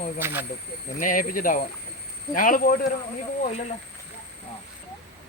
നോക്കണമെന്നുണ്ട് നിന്നെ ഏൽപ്പിച്ചിട്ടാവാം. ഞങ്ങൾ പോയിട്ട് വരും. നീ പോവോ? ഇല്ലല്ലോ.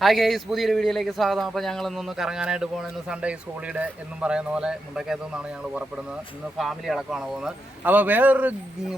ഹായ് ഗേസ് പുതിയൊരു വീഡിയോയിലേക്ക് സ്വാഗതം. അപ്പോൾ ഞങ്ങൾ ഇന്നൊന്ന് കറങ്ങാനായിട്ട് പോകണം ഇന്ന് സൺഡേ സ്കൂളിയുടെ എന്നും പറയുന്ന പോലെ മുണ്ടക്കയത്തു നിന്നാണ് ഞങ്ങൾ പുറപ്പെടുന്നത്. ഇന്ന് ഫാമിലി അടക്കമാണ് പോകുന്നത്. അപ്പോൾ വേറൊരു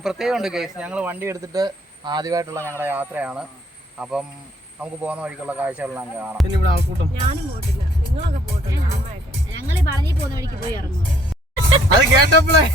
പ്രത്യേകമുണ്ട് ഗേസ് ഞങ്ങൾ വണ്ടി എടുത്തിട്ട് ആദ്യമായിട്ടുള്ള ഞങ്ങളുടെ യാത്രയാണ്. അപ്പം നമുക്ക് പോകുന്ന വഴിക്കുള്ള കാഴ്ചകളെല്ലാം കാണാം. പിന്നെ ഇവിടെ ആൾക്കൂട്ടം. ഞാനും പോയിട്ടില്ല. നിങ്ങളൊക്കെ പോയിട്ടില്ല. നന്നായിട്ട് ഞങ്ങൾ പറഞ്ഞു പോകുന്ന വഴിക്ക് പോയി ഇറങ്ങും. അത് കേട്ടപ്പോഴേ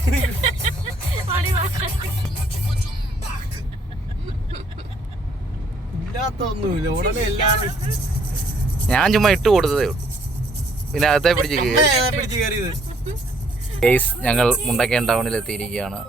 ഇല്ലാത്തൊന്നുമില്ല. ഉടനെ ഞാൻ ചുമ്മാ ഇട്ട് കൊടുത്തതേ ഉള്ളൂ. പിന്നെ അകത്തെ പിടിച്ച് കയറിയത് ഗൈസ് ഞങ്ങൾ മുണ്ടക്കയം ടൗണിൽ എത്തിയിരിക്കുകയാണ്.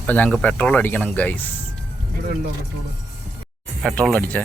അപ്പം ഞങ്ങൾക്ക് പെട്രോൾ അടിക്കണം ഗൈസ് ഇവിടെ ഉണ്ടോ പെട്രോൾ പെട്രോൾ അടിച്ചേ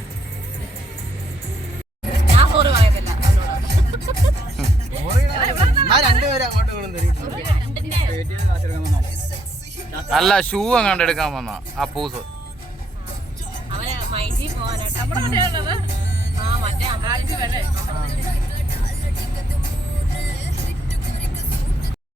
അല്ല ഷൂ അങ്ങാണ്ട് എടുക്കാൻ വന്ന? അപ്പൂസ്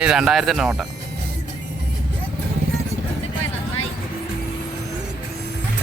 രണ്ടായിരത്തിന്റെ നോട്ട്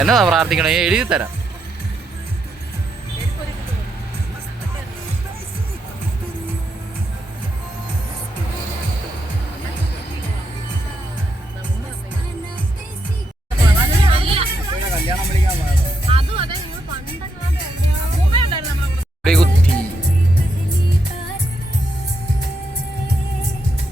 എന്നതാ പ്രാർത്ഥിക്കണേ? എഴുതി തരാം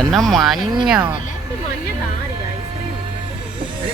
എന്നാ മഞ്ഞ.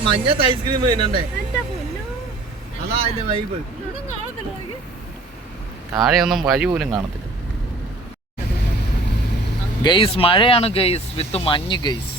മഞ്ഞത്ത് ഐസ്ക്രീം തിന്നണ്ടേ? അതാ അതിന്റെ വൈബ് താഴെയൊന്നും വഴി പോലും കാണത്തില്ല. ഗൈസ് മഴയാണ് ഗൈസ് വിത്ത് മഞ്ഞ് ഗൈസ്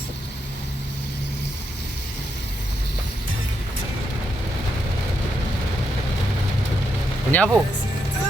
കുഞ്ഞാപ്പൂ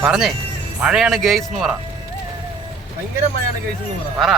പറഞ്ഞേ. മഴയാണ് ഗൈസ് എന്ന് പറ. ഭയങ്കര മഴയാണ് കഴിച്ചു എന്ന് പറ. പറ.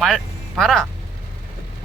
മഴ പറ.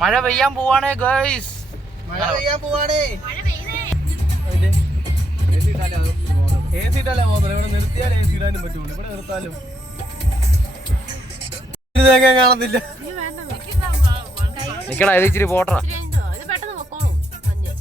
മഴ പെയ്യാൻ പോവാണേ ഗേൾസ് മഴ പെയ്യാൻ പോവാണേ. മഴ പെയ്തേ എ സി ഇട്ടല്ലേ പോകുന്നത് ഇവിടെ നിർത്തിയാൽ എ സി ഇടാനും പറ്റുള്ളൂ. ഇവിടെ നിർത്താലും? കാണത്തില്ല. വേണ്ട നിക്കടാ ഇത് ഇച്ചിരി പോട്ടറാ. ഇത് പെട്ടെന്ന് പൊക്കോളും. മഞ്ഞ്.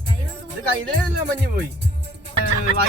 ഇത് കൈതല്ല മഞ്ഞ് പോയി.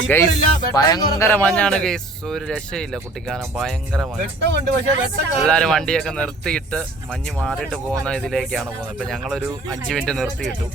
ഗൈസ് ഭയങ്കര മഞ്ഞാണ് ഗൈസ്. ഒരു രക്ഷയില്ല കുട്ടിക്കാനം ഭയങ്കര മഞ്ഞ. വെട്ടമുണ്ട് പക്ഷെ വെട്ടം എല്ലാരും വണ്ടിയൊക്കെ നിർത്തിയിട്ട് മഞ്ഞ് മാറിയിട്ട് പോകുന്ന ഇതിലേക്കാണ് പോകുന്നത്. ഇപ്പൊ ഞങ്ങളൊരു അഞ്ചു മിനിറ്റ് നിർത്തിയിട്ടു.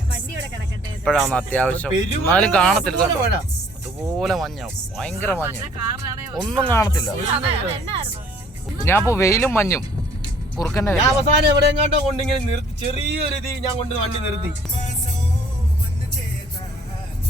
ഇപ്പോഴാണ് അത്യാവശ്യം. എന്നാലും കാണത്തില്ല. അതുപോലെ മഞ്ഞ. ഭയങ്കര മഞ്ഞ. ഒന്നും കാണത്തില്ല. ഞാൻ ഇപ്പൊ വെയിലും മഞ്ഞും. കുറുക്കന്നെ ഞാൻ അവസാനം എവിടെ എങ്ങാണ്ടോ കൊണ്ടിങ്ങനെ നിർത്തി. ചെറിയൊരു ഇത് ഞാൻ കൊണ്ട് വണ്ടി നിർത്തി.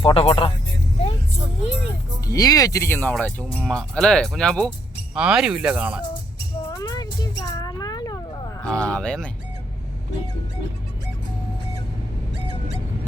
പോട്ടെ പോട്ടെ. ടി വി വെച്ചിരിക്കുന്നു അവിടെ ചുമ്മാ. അല്ലേ കുഞ്ഞാപ്പൂ ആരുമില്ല കാണാൻ. ആ അതേന്നെ.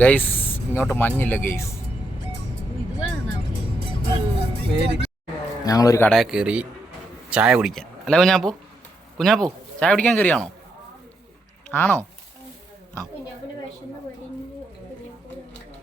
ഗൈസ് ഇങ്ങോട്ട് മഞ്ഞില്ല ഗൈസ്. ഞങ്ങളൊരു കടയിൽ കയറി ചായ കുടിക്കാൻ. അല്ലേ കുഞ്ഞാപ്പൂ കുഞ്ഞാപ്പൂ ചായ കുടിക്കാൻ കയറിയാണോ? ആണോ? ആ.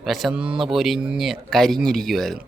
വിശന്ന് പൊരിഞ്ഞ് കരിഞ്ഞിരിക്കുമായിരുന്നു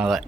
അതെ.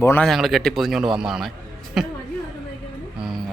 ബോണ ഞങ്ങൾ കെട്ടിപ്പൊതിഞ്ഞുകൊണ്ട് വന്നതാണ്.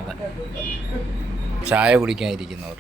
അതെ. ചായ കുടിക്കാൻ ഇരിക്കുന്നവർ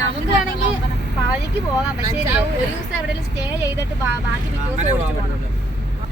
നമുക്കാണെങ്കിൽ പാലയ്ക്ക് പോകാം. പക്ഷേ ഒരു ദിവസം എവിടെയെങ്കിലും സ്റ്റേ ചെയ്തിട്ട് ബാക്കി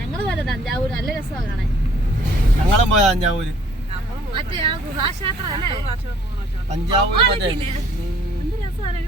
ഞങ്ങൾ തഞ്ചാവൂർ നല്ല രസമാണ് കാണാൻ. ഞങ്ങളും പോയ തഞ്ചാവൂര്. മറ്റേ ആ ഗുഹാക്ഷേത്രം അല്ലേ? തഞ്ചാവൂര് മറ്റേ എന്ത് രസമാണ്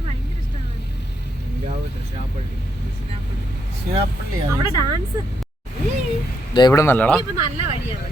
അവിടെ ഡാൻസ് ഇത് എവിടെ നല്ലടാ. ഇപ്പൊ നല്ല വഴിയാണ്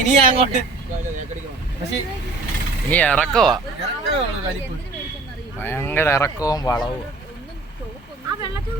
ഇനി അങ്ങോട്ട് ഇനി ഇറക്കവാ. ഭയങ്കര ഇറക്കവും വളവും. ആ വെള്ളത്തിൽ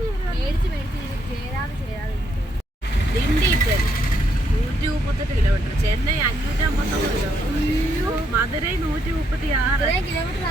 നൂറ്റി മുപ്പത്തെട്ട് കിലോമീറ്റർ ചെന്നൈ അഞ്ഞൂറ്റി അമ്പത്തൊന്ന് കിലോമീറ്റർ മധുരൈ നൂറ്റി മുപ്പത്തി ആറ് കിലോമീറ്റർ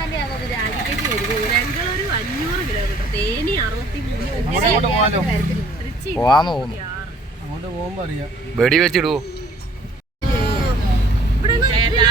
ബംഗളൂരു അഞ്ഞൂറ് കിലോമീറ്റർ തേനി അറുപത്തി മൂന്ന് വെടി വെച്ചിടുവോ.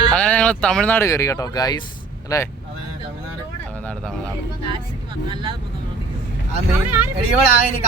അങ്ങനെ ഞങ്ങൾ തമിഴ്നാട് കയറി കേട്ടോ ഗൈസ് അല്ലേ? തമിഴ്നാട് തമിഴ്നാട്.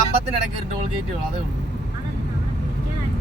അമ്പത്തിനിടയ്ക്ക് ഒരു ടോൾ ഗേറ്റ് അതേ ഉള്ളൂ.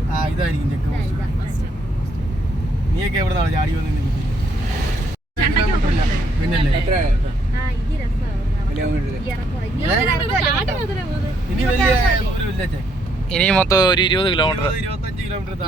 ആ ഇതായിരിക്കും ചെക്ക് പോസ്റ്റ്. നീയൊക്കെ എവിടെ നിന്നാണ് ചാടി വന്നു പിന്നല്ലേ ഇനി വലിയ ഇനി മൊത്തം ഒരു ഇരുപത് കിലോമീറ്റർ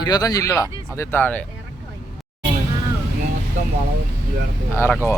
ഇരുപത്തഞ്ച് ഇല്ലടാ. അത് താഴെ. ഇറക്കവോ.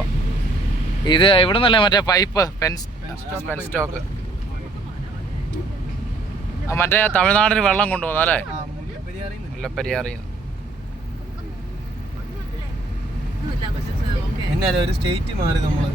ഇത് ഇവിടെ നിന്നല്ലേ മറ്റേ പൈപ്പ് പെൻ പെൻ സ്റ്റോക്ക് മറ്റേ തമിഴ്നാടിന് വെള്ളം കൊണ്ടുപോകുന്നല്ലേ മുല്ലപ്പെരിയാറിൽ നിന്ന്. മുല്ലപ്പെരിയാറിൽ നിന്ന് എന്നാലും ഒരു സ്റ്റേറ്റ് മാറി നമ്മൾ.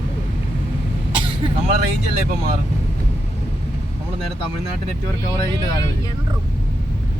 നമ്മളെ റേഞ്ച് അല്ലേ ഇപ്പൊ മാറും. നമ്മൾ നേരെ തമിഴ്നാട്ടിൽ നെറ്റ്വർക്ക് കവറേജിന്റെ താഴെ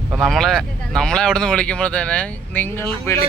അപ്പൊ നമ്മളെ നമ്മളെ അവിടുന്ന് വിളിക്കുമ്പോൾ തന്നെ നിങ്ങൾ വിളി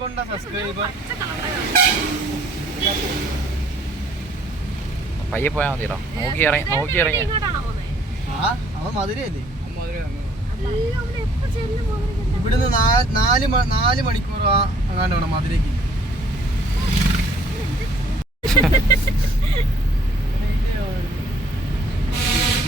കൊണ്ട സബ്സ്ക്രൈബർ പയ്യെ പോയാ മതിയോ നോക്കി ഇറങ്ങി നോക്കി ഇറങ്ങി. ആ അവൻ മധുരയല്ലേ അയ്യോ അവിടെ എപ്പോ ചെല്ലും പോകുന്നത് ഇവിടുന്ന് നാല് നാല് മണിക്കൂർ അങ്ങാണ്ട് വേണം മധുരയ്ക്ക്.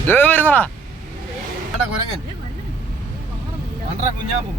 ഇത് വരുന്നടാ. കുരങ്ങൻ. കുഞ്ഞാപ്പും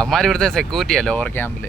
അമ്മാര് ഇവിടുത്തെ സെക്യൂരിറ്റിയാ ലോവർ ക്യാമ്പിൽ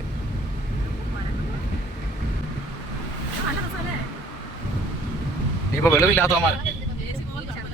ഇപ്പൊ വെളിവില്ലാത്തവന്മാർ പുറകിൽ ഞാനടാ കുറേ ട്രാവലുകാരുണ്ട് അവൻ ആ കുമളിയിൽ നിന്ന് നമ്മളെ കുറേ കൂടിയാണ് ഫോൺ അടിക്കാനേ ഏ,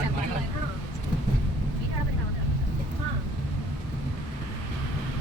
ഞാൻ ശ്രദ്ധിച്ചില്ല. ആ, വളവാണ്. ഫോണിന്റെ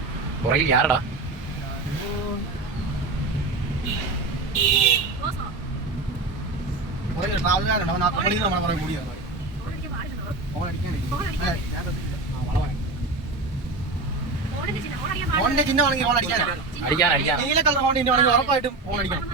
ചിഹ്നമാണെങ്കിൽ അടിക്കാൻ അടിക്കാൻ നീല കളർ ഉറപ്പായിട്ടും ഫോൺ അടിക്കണം.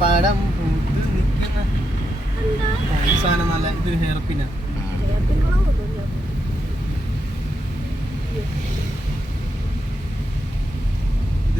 പടം പൂത്ത് നിൽക്കുന്ന നല്ല ഇത് ഹെയർ പിന്നാ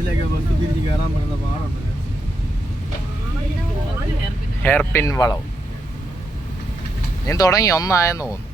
ഇതിലേക്ക് ബസ് തിരിഞ്ഞ് കയറാൻ പറ്റുന്ന പാടുണ്ടല്ലോ ഹെയർ പിൻ വളവ് ഞാൻ തുടങ്ങി ഒന്നായെന്ന് തോന്നുന്നു.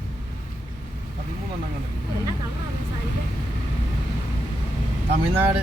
തമിഴ്നാട്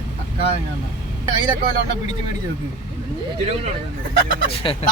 വല്ല പിടിച്ച് മേടിച്ച് വെക്കും.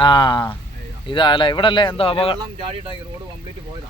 ആ. ഇതല്ല ഇവിടെ അല്ലേ എന്തോ അപകടം റോഡ് കംപ്ലീറ്റ് പോയതാ.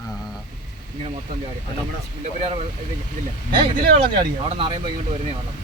ഇങ്ങനെ മൊത്തം ചാടി. അത് നമ്മുടെ മുല്ലപ്പെരിയാർ ഇതില്ല? ഏ ഇതിലെ വെള്ളം ചാടിയോ? അവിടെ നിന്ന് ഇങ്ങോട്ട് വരുന്നേ വെള്ളം.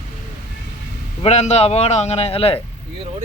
ഇവിടെ എന്തോ അപകടം അങ്ങനെ അല്ലേ? ഈ റോഡ്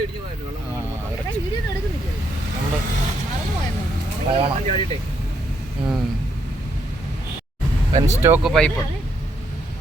പൈപ്പ്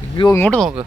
അയ്യോ ഇങ്ങോട്ട് നോക്ക്.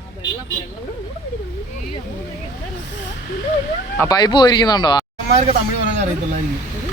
ആ പൈപ്പ് പോയിരിക്കുന്നുണ്ടോ? അമ്മമാർക്ക് തമിഴ് പറയാൻ അറിയത്തില്ലായിരിക്കും.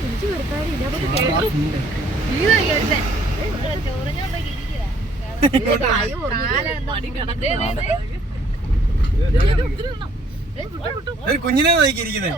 കുഞ്ഞിനെ നോക്കിയിരിക്കുന്നേ.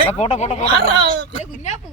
എടാ, പോട്ടെ പോട്ടെ പോട്ടെ. കുഞ്ഞാപ്പൂ.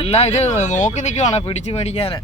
എല്ലാം ഇത് നോക്കി നിൽക്കുവാണ് പിടിച്ചു മേടിക്കാന്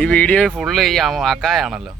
ഈ വീഡിയോ ഫുള്ള് ഈ അക്കായാണല്ലോ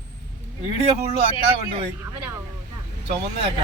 വീഡിയോ ഫുള്ള് അക്ക കൊണ്ടുപോയി. ചുമന്ന അക്ക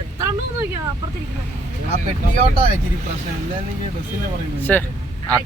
എത്താണ്ടോ നോക്കിയാ അപ്പുറത്തിരിക്കുന്നു. ആ പെട്ടിയോട്ടാ ഇച്ചിരി പ്രശ്നം ബസ്സിന്റെ പറയുന്നത് ആ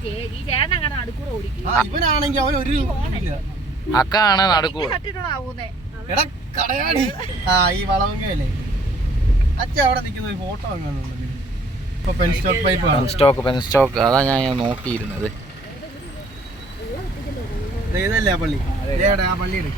അവൻ ഒരു ഇല്ല അക്ക ആണ് നടക്കൂ. എടാ കടയാടി. ആ ഈ വളവങ്കയല്ലേ? അച്ഛൻ അവിടെ നിൽക്കുന്ന ഒരു ഫോട്ടോ അങ്ങാനുണ്ടല്ലോ ഇപ്പൊ പെൻ സ്റ്റോക്ക് പൈപ്പ് പെൻ ആണ് സ്റ്റോക്ക് പെൻ സ്റ്റോക്ക് അതാ ഞാൻ ഞാൻ നോക്കിയിരുന്നത്. ദേ ഇതല്ലേ ആ പള്ളി? ഇതേടെ ആ പള്ളി ഏത്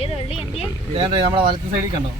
നമ്മുടെ വലത്ത് സൈഡിൽ കണ്ടോ?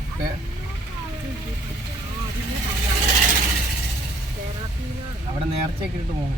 അവിടെ നേർച്ചയൊക്കെ ഇട്ട് പോകും.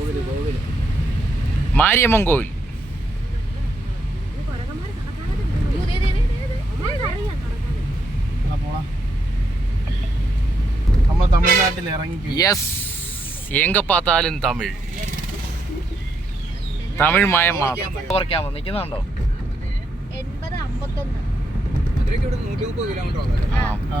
കിലോമീറ്റർ ഉള്ളു ആ. ആ.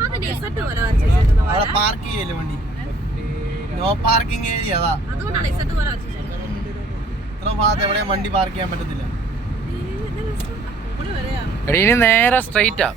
തമിഴ് ഡിസർട്ട് പോലെ വരച്ച് വെച്ചേക്കുന്നത് അവിടെ പാർക്ക് ചെയ്യല്ലേ വണ്ടി? നോ പാർക്കിംഗ് ഏരിയ അതാ ഇത്ര ഭാഗത്ത് എവിടെയും വണ്ടി പാർക്ക് ചെയ്യാൻ പറ്റത്തില്ല. എടി ഇനി നേരെ സ്ട്രൈറ്റാ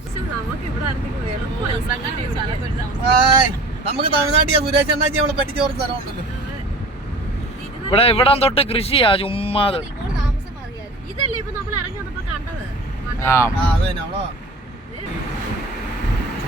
നമുക്ക് തമിഴ്നാട്ടിയാ സുരേഷ് അണ്ണാജി നമ്മളെ പറ്റിച്ച കുറച്ച് സ്ഥലമുണ്ടല്ലോ. ഇവിടെ ഇവിടം തൊട്ട് കൃഷിയാ ചുമ്മാത്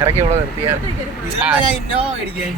ഇറക്കി ഇവിടെ നിർത്തിയാ. ഇന്നോ മേടിക്കാൻ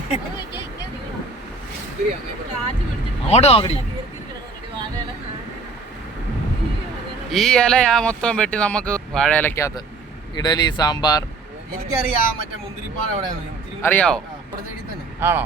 അങ്ങോട്ട് നോക്കടി. ഈ ഇലയാ മൊത്തം വെട്ടി നമുക്ക് വാഴ ഇലക്കകത്ത് ഇഡലി സാമ്പാർ. എനിക്കറിയാം മറ്റേ എവിടെയാണ് അറിയാവോ? ആണോ?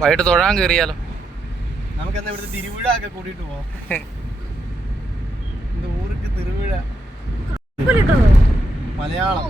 വൈകിട്ട് തൊഴാൻ കയറിയാലോ. നമുക്ക് എന്നാ ഇവിടുത്തെ തിരുവിഴ ഒക്കെ കൂടിയിട്ട് പോവാം ഊർക്ക് തിരുവിഴ. മലയാളം.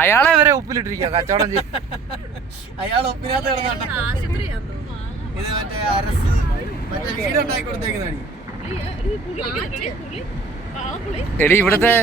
അയാളെ വരെ ഉപ്പിലിട്ടിരിക്കുക കച്ചവടം ചെയ്യും അയാൾ ഒപ്പിനകത്ത് കിടന്നാട്ട. ഇത് മറ്റേ അരസ് മറ്റേ വീടുണ്ടാക്കി കൊടുത്തേക്കുന്നതാണ്. എടി ഇവിടുത്തെ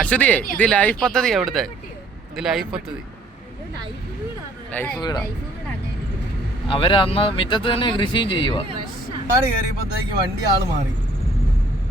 അശ്വതിയെ ഇത് ലൈഫ് പദ്ധതിയാ ഇവിടുത്തെ. ഇത് ലൈഫ് പദ്ധതി. ലൈഫ് ലൈഫ് വീടാ. അവരന്ന് മുറ്റത്ത് തന്നെ കൃഷിയും ചെയ്യുക നാട് കയറിയപ്പോഴത്തേക്ക് വണ്ടി ആൾ മാറി.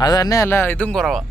അത് തന്നെയല്ല ഇതും കുറവാ.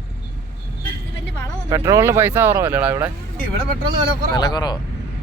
പെട്രോളിന് പൈസ കുറവല്ലേടാ ഇവിടെ? ഇവിടെ പെട്രോൾ വില വില കുറവാ.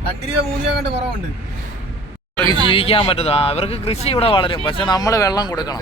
രണ്ട് രൂപ മൂന്ന് രൂപ കണ്ട് കുറവുണ്ട്. അവർക്ക് ജീവിക്കാൻ പറ്റുന്നു അവർക്ക് കൃഷി ഇവിടെ വളരും. പക്ഷെ നമ്മൾ വെള്ളം കൊടുക്കണം.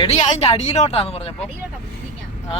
എടി അതിന്റെ അടിയിലോട്ടാന്ന് പറഞ്ഞപ്പോ. ആ.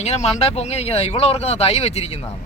ഇങ്ങനെ മണ്ടേ പൊങ്ങി നിൽക്കുന്ന ഇവിടെ ഓർക്കുന്ന തൈ വെച്ചിരിക്കുന്നതാണ്.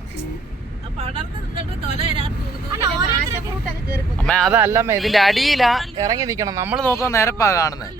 അമ്മ അതല്ലമ്മ ഇതിന്റെ അടിയിലാ ഇറങ്ങി നിക്കണം നമ്മൾ നോക്കുമ്പോ നേരപ്പാ കാണുന്നത്.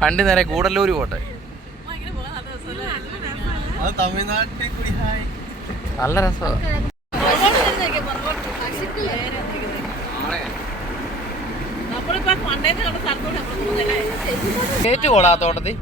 പണ്ട് നമുക്ക് നേരെ കൂടല്ലൂര് പോട്ടെ. നല്ല രസമാണ്. കേറ്റ് കൊള്ളാ തോട്ടത്തിൽ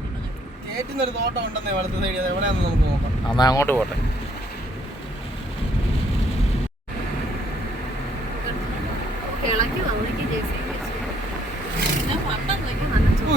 കേറ്റുന്നൊരു തോട്ടം ഉണ്ടെന്നേ വളർത്തുന്ന സൈഡിൽ അത് എവിടെയാണെന്ന് നമുക്ക് നോക്കാം. എന്നാ അങ്ങോട്ട് പോട്ടെ.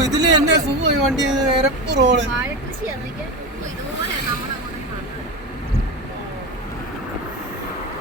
ഇതിൽ എന്നെ സുഖമായി വണ്ടി നിരപ്പ് റോഡ്.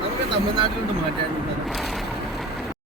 നമുക്ക് തമിഴ്നാട്ടിലോട്ട് മാറ്റാൻ ആ വീടൊക്കെ കണ്ടോ കറക്റ്റ് തമിഴ്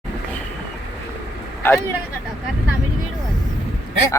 വീട് പോലെ ഏ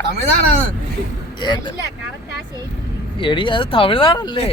തമിഴ്നാടാണ്. എടി അത് തമിഴ്നാടല്ലേ?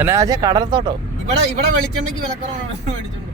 എന്നെ ആച്ചാ കടലത്തോട്ടോ? ഇവിടെ ഇവിടെ വെളിച്ചെണ്ണയ്ക്ക് വിലക്കുറവാണ് മേടിച്ചോണ്ട്.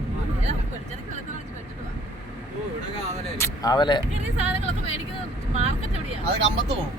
അവലെ ചെറിയ സാധനങ്ങളൊക്കെ മേടിക്കുന്നത് മാർക്കറ്റ് എവിടെയാ? അത് കമ്പത്ത് പോകും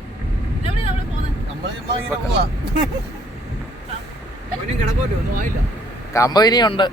കമ്പം ഇനിയുണ്ട്.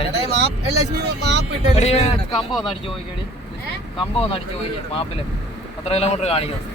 ഉണ്ട് മാപ്പ് ഏ, ലക്ഷ്മി മാപ്പ് ഇട്ടേ കമ്പം ഒന്ന് അടിച്ചു പോയിക്കടി കമ്പം ഒന്ന് അടിച്ചു പോയി മാപ്പിൽ. എത്ര കിലോമീറ്റർ കൊണ്ട്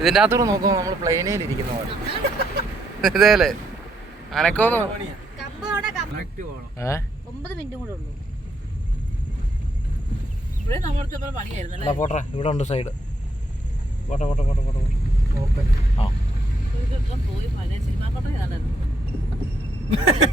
ഇതിന്റെ അകത്തൂടെ നോക്കുമ്പോൾ നമ്മൾ പ്ലെയിനിൽ ഇരിക്കുന്ന പോലെ. ഇതേലെ അനക്കോന്ന് ഇവിടെ ഉണ്ട് സൈഡ് പോട്ടെ പോട്ടെ പോട്ടെ പോട്ടെ ഓക്കെ. ആ.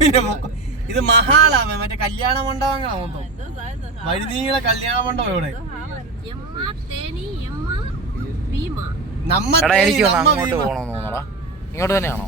പിന്നെ ഇത് മഹാളാമേ മറ്റേ കല്യാണ മണ്ഡപങ്ങളാ മൊത്തം. വഴുതീങ്ങളെ കല്യാണ മണ്ഡപം ഇവിടെ. നമ്മ എനിക്ക് നമ്മ അങ്ങോട്ട് വീമ. പോകണമെന്ന് തോന്നടാ. ഇങ്ങോട്ട് തന്നെയാണോ?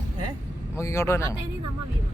നമുക്ക് ഇങ്ങോട്ട് തന്നെയാണോ? തേനി നമ്മ ഭീമ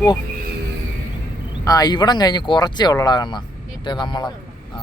ഓ ആ ഇവിടം കഴിഞ്ഞ് കുറച്ചേ ഉള്ളടാ കണ്ണ. മറ്റേ നമ്മളെ ആ?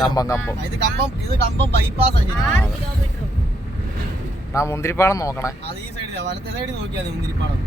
കമ്പം കമ്പം. ആ, ഇത് കമ്പം ബൈപ്പാസ് ആ. മുന്തിരിപ്പാടം നോക്കണേ.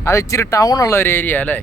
അത് ഇച്ചിരി ടൗൺ ഉള്ള ഒരു ഏരിയ അല്ലേ?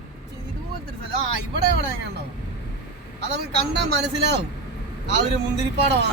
കണ്ടാൽ മനസ്സിലാവും.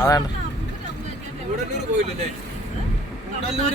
അതാണ്. കൂടല്ലൂർ പോയില്ല. കൂടല്ലൂർ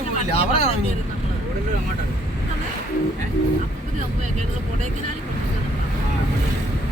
ദേ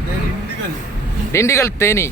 ഡിണ്ടിഗൽ ഡിണ്ടിഗൽ തേനി.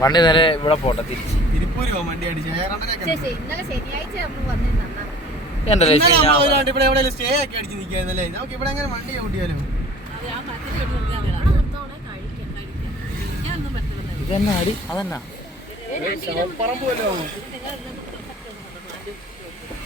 വണ്ടി നേരെ ഇവിടെ പോട്ടെ തിരിച്ച്. എന്റെ ഇതെന്നാ അടി അതെന്നാ.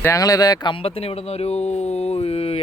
ഞങ്ങളിത് കമ്പത്തിന് ഇവിടുന്ന് ഒരു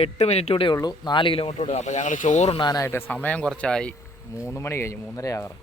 എട്ട് മിനിറ്റ് കൂടെ ഉള്ളൂ. നാല് കിലോമീറ്റർ കൂടെ അപ്പോൾ ഞങ്ങൾ ചോറുണ്ണാനായിട്ട് സമയം കുറച്ചായി. മൂന്ന് മണി കഴിഞ്ഞു മൂന്നര ആകാറ്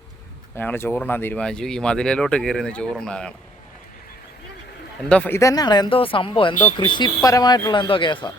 ഞങ്ങൾ ചോറുണ്ണാൻ തീരുമാനിച്ചു. ഈ മതിലിലോട്ട് കയറി നിന്ന് ചോറുണ്ണാനാണ്. എന്തോ ഇതന്നെയാണ് എന്തോ സംഭവം എന്തോ കൃഷിപരമായിട്ടുള്ള എന്തോ കേസാ.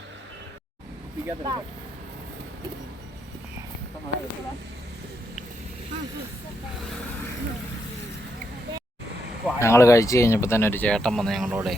ഞങ്ങൾ കഴിച്ചു കഴിഞ്ഞപ്പോൾ തന്നെ ഒരു ചേട്ടൻ വന്ന് ഞങ്ങളോട്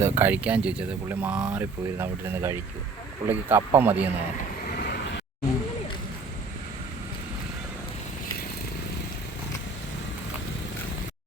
ഇത് കഴിക്കാൻ ചോദിച്ചത് പുള്ളി മാറിപ്പോയിരുന്നു അവിടെ ഇരുന്ന് കഴിക്കൂ പുള്ളിക്ക് കപ്പ മതിയെന്ന് പറഞ്ഞു.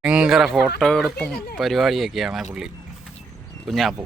ഭയങ്കര ഫോട്ടോ എടുപ്പും പരിപാടിയൊക്കെയാണ് പുള്ളി. കുഞ്ഞാപ്പു.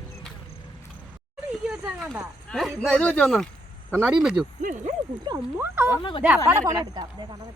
കൊച്ചു ഇത് വണ്ടിയുടെ വന്നാ കണ്ണാടിയും വെച്ചു. ദേ, അപ്പാടെ ഫോൺ എടുക്കാം. ദേ, കാണാൻ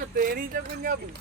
പറ്റും. തേനീച്ച അവിടെ പോയി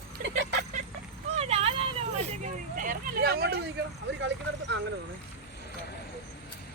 വണ്ടിയുടെ മേളിൽ കയറ്റി. വണ്ടിയുടെ മേളിൽ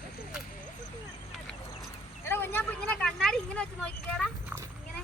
മറ്റേ എടാ കുഞ്ഞാപ്പ ഇങ്ങനെ കണ്ണാടി ഇങ്ങനെ വെച്ച് നോക്കിക്കേടാ. ഇങ്ങനെ.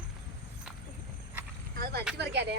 അത് വലിച്ചു പറിക്കാനേ.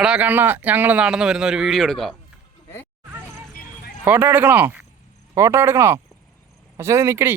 എടാ കണ്ണ ഞങ്ങൾ നടന്നു വരുന്ന ഒരു വീഡിയോ എടുക്കാം. ഫോട്ടോ എടുക്കണോ? ഫോട്ടോ എടുക്കണോ? പക്ഷേ നിക്കടി.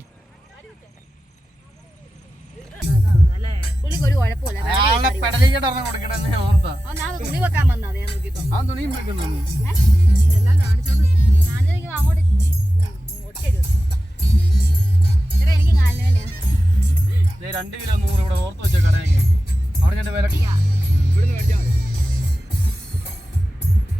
ഇറങ്ങി ഞാൻ ഓർത്താ. തുണി വെക്കാൻ വന്നത് ഞാൻ നോക്കിയപ്പോ ആ തുണിയും വെക്കുന്നു എല്ലാം കാണിച്ചോണ്ട് കാണിച്ചെങ്കിൽ അങ്ങോട്ട് എനിക്ക് കാലിന് രണ്ട് കിലോ നൂറ് ഇവിടെ ഓർത്ത് വെച്ച കടയൊക്കെ അവിടെ ഞാൻ വില ഇവിടുന്ന് മേടിച്ചാൽ മതി.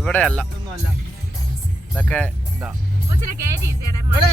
ഇവിടെ അല്ല ഇതൊക്കെ ഇതാ. ഇവിടെ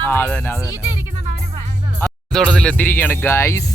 ആ അത് തന്നെ അത് തന്നെ എത്തിയിരിക്കുകയാണ് ഗൈസ്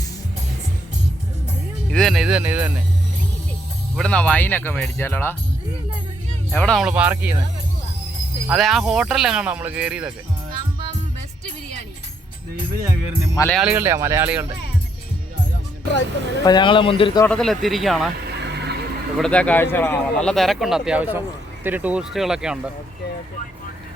ഇത്. തന്നെ ഇത് തന്നെ ഇത് തന്നെ ഇവിടുന്ന് വൈനൊക്കെ മേടിച്ചാലോടാ. എവിടെ നമ്മൾ പാർക്ക് ചെയ്യുന്നത് അതെ ആ ഹോട്ടലിലാണ് നമ്മൾ കേറിയതൊക്കെ? മലയാളികളുടെയാ മലയാളികളുടെ. അപ്പൊ ഞങ്ങൾ മുന്തിരിത്തോട്ടത്തിൽ എത്തിയിരിക്കുകയാണ് ഇവിടുത്തെ കാഴ്ച നല്ല തിരക്കുണ്ട് അത്യാവശ്യം. ഒത്തിരി ടൂറിസ്റ്റുകളൊക്കെ ഉണ്ട്.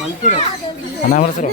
മത്സരം എന്നാ മത്സരം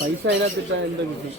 പൈസ അതിനകത്തിട്ടാ എന്താ കിട്ടി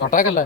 തൊട്ടാക്കല്ലേ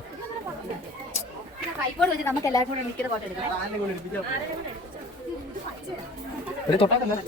കൈക്കോട് വെച്ച് നമുക്ക് എല്ലാവർക്കും കൂടെ നിൽക്കുന്ന ഫോട്ടോ തൊട്ടാക്കല്ലേ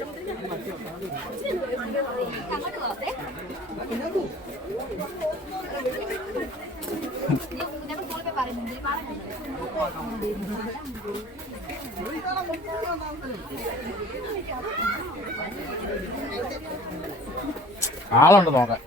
ആളുണ്ട് നോക്കാൻ.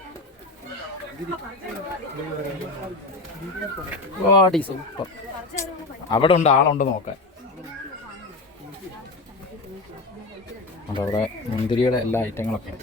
വാടി സൂപ്പർ. അവിടെ ഉണ്ട് ആളുണ്ട് നോക്കാൻ. അതവിടെ മുന്തിരിയുടെ എല്ലാ ഐറ്റങ്ങളൊക്കെ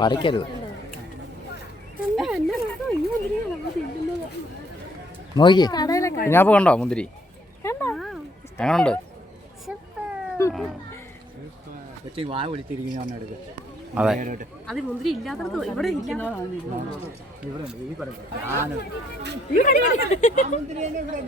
പറിക്കരുത്. നോക്കി. ഞാൻ കണ്ടോ മുന്തിരി? എങ്ങനുണ്ട്? അതെ.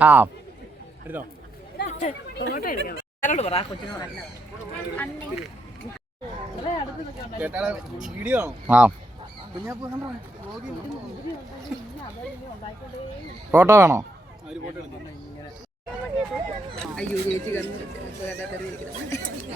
ആ ഫോട്ടോ എടുക്കാം ചേട്ടാ വീഡിയോ ആണോ ആ. ഫോട്ടോ വേണോ?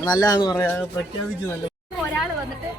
നല്ലതാന്ന് പറയാ. പ്രഖ്യാപിച്ചു നല്ല ഒരാൾ വന്നിട്ട്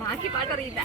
ബാക്കി പാട്ടറിയില്ല.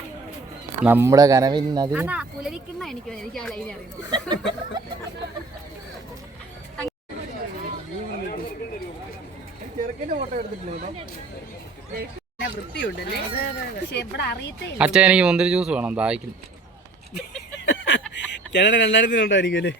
നമ്മുടെ കനവിൻ അതിന് അതാ പുലരിക്കുന്ന എനിക്ക് എനിക്ക് ആ ലൈൻ അറിയുന്നു ചെറുക്കന്റെ ഫോട്ടോ എടുത്തിട്ടില്ല പക്ഷെ ഇവിടെ അറിയത്തേ അച്ഛൻ എനിക്ക് മുന്തിരി ജ്യൂസ് വേണം ദാഹിക്കുന്നു ചേട്ടൻ രണ്ടായിരത്തിനുണ്ടായിരിക്കും അല്ലേ?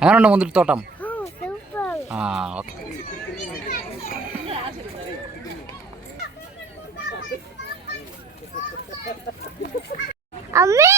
അങ്ങനെയുണ്ട് മുന്തിരിത്തോട്ടം ആ ഓക്കെ. അമ്മേ!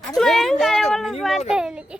ഇത്രയും കാലമുള്ള പാട്ട് എനിക്ക്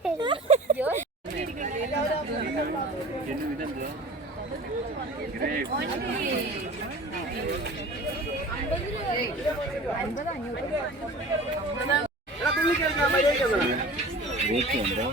എടുക്കാം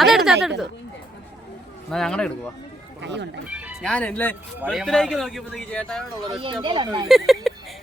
അതെടുത്തു അതെടുത്തു. എന്നാ ഞങ്ങളെ എടുക്കുക ഞാൻ എന്റെ ബർത്ത്ഡേക്ക് നോക്കിയപ്പോഴത്തേക്ക് ചേട്ടായോടുള്ള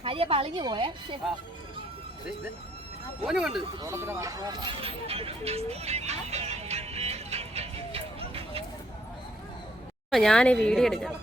ഹരിയ പളിഞ്ഞു പോയേ. ഞാൻ വീഡിയോ എടുക്കാം.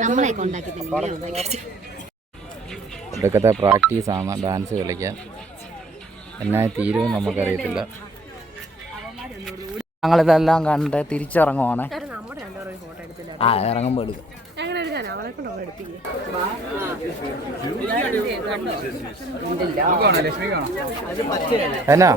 നമ്മളെ പ്രാക്ടീസ് ആണ് പ്രാക്ടീസാണ് ഡാൻസ് കളിക്കാൻ. എന്നാ തീരുമെന്ന് നമുക്കറിയത്തില്ല. ഞങ്ങളിതെല്ലാം കണ്ട് തിരിച്ചിറങ്ങുവാണ്. ആ ഇറങ്ങുമ്പോൾ എടുക്കാം. എന്നാ?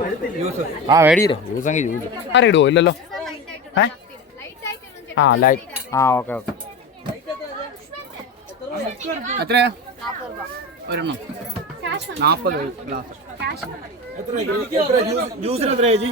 ആ മേടിയില്ലോ ജ്യൂസെങ്കിൽ ജ്യൂസ് ആരും ഇടുവോ? ഇല്ലല്ലോ. ഏ? ആ ലൈറ്റ് ആ ഓക്കെ ഓക്കെ എത്രയാ? ഒരെണ്ണം. നാൽപ്പത് ഗ്ലാസ് ജ്യൂസിന് എത്ര ചേച്ചി?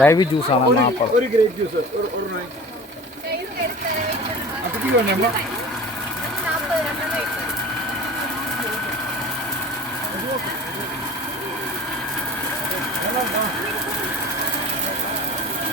ലൈവ് ജ്യൂസാണ് നാൽപ്പത് ഒരു ഗ്രേപ്പ് ജ്യൂസ്.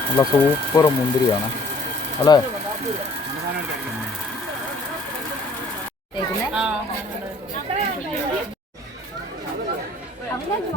നല്ല സൂപ്പർ മുന്തിരിയാണ്. അല്ലേ?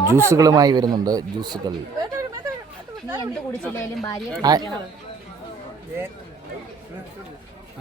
ജ്യൂസുകളുമായി വരുന്നുണ്ട് ജ്യൂസുകൾ.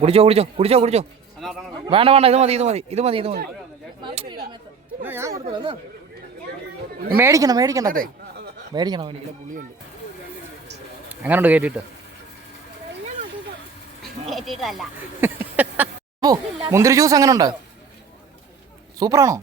കുടിച്ചോ കുടിച്ചോ കുടിച്ചോ കുടിച്ചോ. വേണ്ട വേണ്ട ഇത് മതി ഇത് മതി ഇത് മതി ഇത് മതി. മേടിക്കണം മേടിക്കണ്ട മേടിക്കണം മേടിക്കണം. എങ്ങനെയുണ്ട് കേട്ടിട്ട്? മുന്തിരി ജ്യൂസ് എങ്ങനെയുണ്ട് സൂപ്പറാണോ?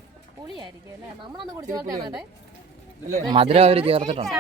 മധുരം അവർ ചേർത്തിട്ടുണ്ട്.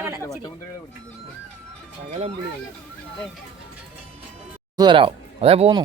അതേ പോന്നു.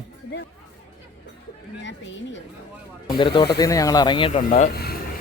മുന്തിരിത്തോട്ടത്തിൽ നിന്ന് ഞങ്ങൾ ഇറങ്ങിയിട്ടുണ്ട്.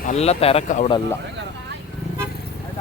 നല്ല തിരക്ക് അവിടെ അല്ല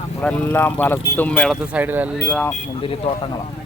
ഇവിടെ എല്ലാം വലത്തും ഇടത്ത് സൈഡിലെല്ലാം മുന്തിരിത്തോട്ടങ്ങളാണ്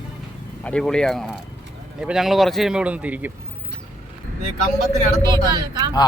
അടിപൊളിയാണ് കാണാൻ. ഇനിയിപ്പോൾ ഞങ്ങൾ കുറച്ച് കഴിയുമ്പോൾ ഇവിടെ നിന്ന് തിരിക്കും ആ.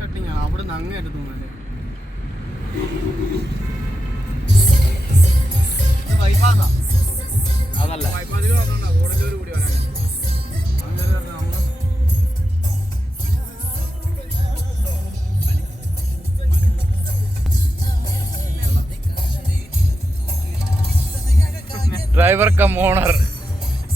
കട്ടിങ്. അവിടെ നിന്ന് അങ്ങേ തോന്നുന്നല്ലേ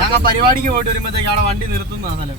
ഞങ്ങൾ പരിപാടിക്ക് പോയിട്ട് വരുമ്പോഴത്തേക്ക് അവിടെ വണ്ടി നിർത്തുന്ന സ്ഥലം.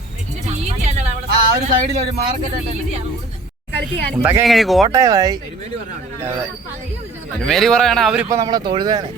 ആ ഒരു സൈഡിൽ ഒരു മാർക്കറ്റ് കോട്ടയമായി തിരുമേലി പറയണ അവരിപ്പോ നമ്മളെ തൊഴുതേനെ.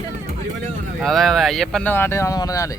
അതെ അതെ. അയ്യപ്പന്റെ നാട്ടിലാന്ന് പറഞ്ഞാൽ.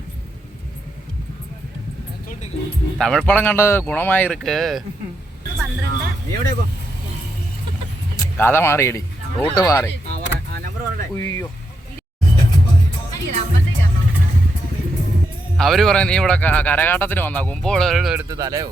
തമിഴ് പടം കണ്ടത് ഗുണമായി ഇருக்கு കഥ മാറിയടി. റൂട്ട് മാറി. അയ്യോ അവർ പറയും നീ ഇവിടെ കരകാട്ടത്തിന് വന്നാ കുമ്പോളം എടുത്ത് തലയോ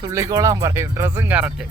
തുള്ളിക്കോളാൻ പറയും ഡ്രസ്സും കറക്റ്റ്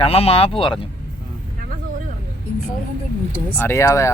കണ്ണ. മാപ്പ് പറഞ്ഞു അറിയാതെ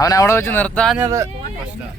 അവൻ അവിടെ വെച്ച് നിർത്താഞ്ഞത് പ്രശ്നമാ.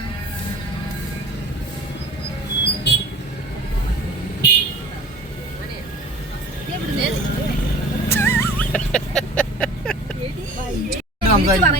സംസാരിക്കും.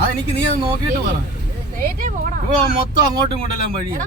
അത് എനിക്ക് നീ അത് നോക്കിയിട്ട് പറ. മൊത്തം അങ്ങോട്ടും ഇങ്ങോട്ടെല്ലാം വഴിയാ.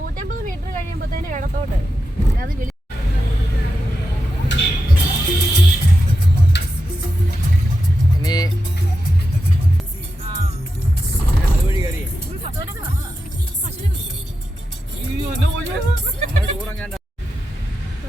നൂറ്റമ്പത് മീറ്റർ കഴിയുമ്പോഴത്തേന് ഇടത്തോട്ട് അത് വിളി ഇനി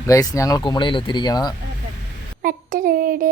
ഗൈസ് ഞങ്ങൾ കുമളിയിൽ എത്തിയിരിക്കുകയാണ്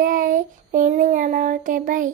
വീഡിയോയായി വീണ്ടും കാണാം ഓക്കെ ബൈ